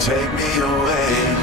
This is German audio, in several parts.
Take me away.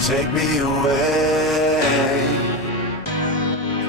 Take me away.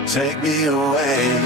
Take me away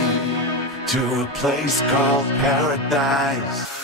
to a place called paradise.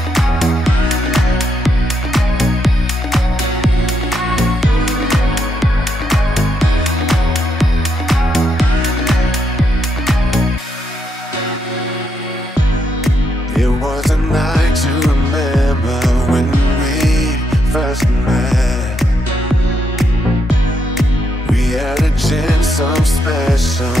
Some special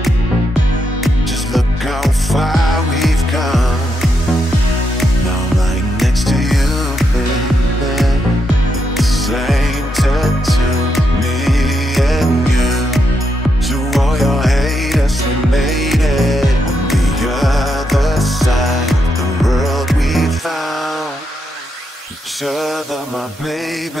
other, my baby.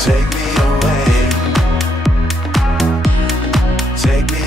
Take me away. Take me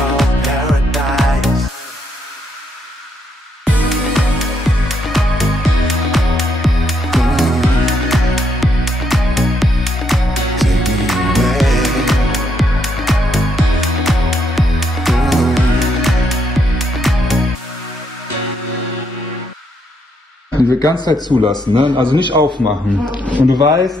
Die ganze Zeit zulassen, ne? also nicht aufmachen. Und du weißt,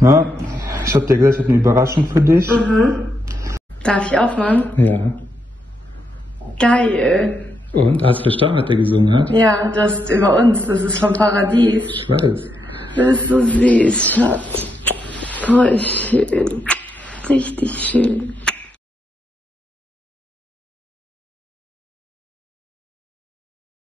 ne? ich habe dir gesagt, ich habe eine Überraschung für dich. Darf ich aufmachen? Ja. Geil. Und? Hast du verstanden, was der gesungen hat? Ja, das ist über uns. Das ist vom Paradies. Ich weiß. Das ist so süß, Schatz. Voll schön. Richtig schön.